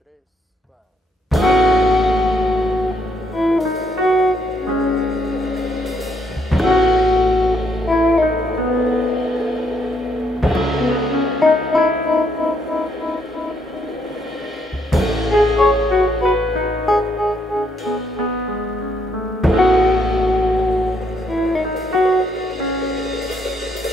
três, quatro.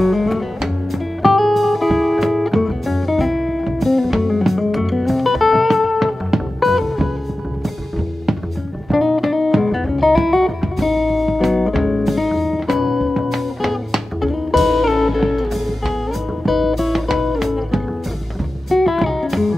thank mm -hmm.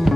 you